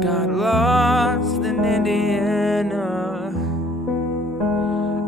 got lost in Indiana.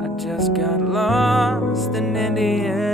I just got lost in Indiana.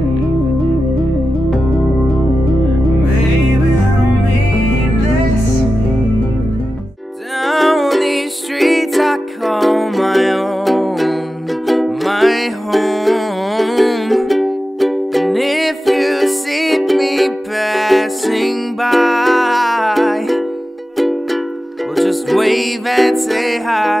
And say hi.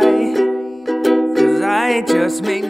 Cause I just make